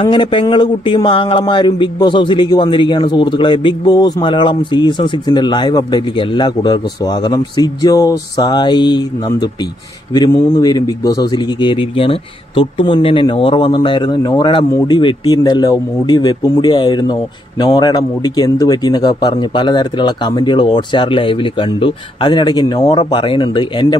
അങ്ങനെ പെങ്ങൾ കുട്ടിയും ആങ്ങളമാരും ബിഗ് ബോസ് ഹൗസിലേക്ക് വന്നിരിക്കുകയാണ് സുഹൃത്തുക്കളെ. ബിഗ് ബോസ് മലയാളം സീസൺ സിക്സിന്റെ ലൈവ് അപ്ഡേറ്റിലേക്ക് എല്ലാ കൂട്ടുകാർക്കും സ്വാഗതം. സിജോ സായി നന്ദുട്ടി. ഇവർ മൂന്ന് പേരും ബിഗ് ബോസ് ഹൗസിലേക്ക് കയറിയിരിക്കുകയാണ്. തൊട്ടു മുന്നേ നോറ വന്നിട്ടുണ്ടായിരുന്നു. നോറയുടെ മുടി വെട്ടിയിട്ടുണ്ടല്ലോ. മുടി വെപ്പുമുടി ആയിരുന്നോ നോറയുടെ മുടിക്ക് എന്ത് പറ്റിയെന്നൊക്കെ പറഞ്ഞ് പലതരത്തിലുള്ള കമന്റുകൾ ഹോട്ട്സ്റ്റാർ ലൈവിൽ കണ്ടു. അതിനിടയ്ക്ക് നോറ പറയുന്നുണ്ട് എന്റെ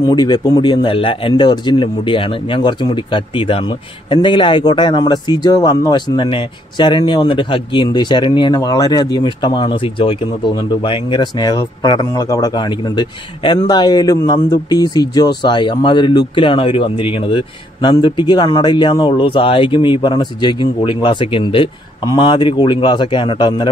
മുടി വെപ്പുമുടിയൊന്നുമല്ല എന്റെ ഒറിജിനൽ മുടിയാണ്. ഞാൻ കുറച്ച് മുടി കട്ട് ചെയ്താണ് എന്തെങ്കിലും ആയിക്കോട്ടെ നമ്മുടെ സിജോ വന്ന വശം തന്നെ ശരണ്യ വന്നിട്ട് ഹഗ് ചെയ്യുന്നുണ്ട്. ശരണ്യനെ വളരെയധികം ഇഷ്ടമാണ് സിജോയ്ക്ക് എന്ന് തോന്നുന്നുണ്ട്. ഭയങ്കര സ്നേഹപ്രകടനങ്ങളൊക്കെ അവിടെ കാണിക്കുന്നുണ്ട്. എന്തായാലും നന്ദുട്ടി സിജോ സായി. അമ്മാതിരി ലുക്കിലാണ് അവർ വന്നിരിക്കുന്നത്. നന്ദുട്ടിക്ക് കണ്ണട ഇല്ലാന്നേ സായിക്കും ഈ പറയുന്ന സിജോയ്ക്കും കൂളിംഗ് ക്ലാസ് ഒക്കെ ഉണ്ട്. അമ്മാതിരി കൂളിംഗ് ക്ലാസ് ഒക്കെ ആണ് കേട്ടോ. ഇന്നലെ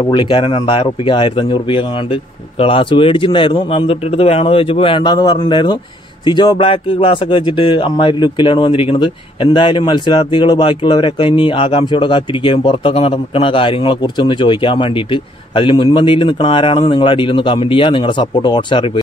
പുള്ളിക്കാരൻ രണ്ടായിരം റുപ്യക്ക് ആയിരത്തി അഞ്ഞൂറ് റുപ്യ കണ്ട് ക്ലാസ് മേടിച്ചിട്ടുണ്ടായിരുന്നു. നന്ദുട്ടിയുടെ അടുത്ത് വേണമെന്ന് ചോദിച്ചപ്പോൾ വേണ്ടാന്ന് പറഞ്ഞിട്ടുണ്ടായിരുന്നു. സിജോ ബ്ലാക്ക് ഗ്ലാസ് ഒക്കെ വെച്ചിട്ട് അമ്മാതിരി ലുക്കിലാണ് വന്നിരിക്കുന്നത്. എന്തായാലും മത്സരാർത്ഥികൾ ബാക്കിയുള്ളവരൊക്കെ ഇനി ആകാംക്ഷയോടെ കാത്തിരിക്കുകയും പുറത്തൊക്കെ നടക്കുന്ന കാര്യങ്ങളെ കുറിച്ചൊന്ന് ചോദിക്കാൻ വേണ്ടിയിട്ട്. അതിൽ മുൻപന്തിയിൽ നിൽക്കുന്ന ആരാണെന്ന് നിങ്ങൾ അടിയിലൊന്ന് കമന്റ് ചെയ്യുക നിങ്ങളുടെ സപ്പോർട്ട് ഹോട്ട്സ്റ്റാറിൽ പോയി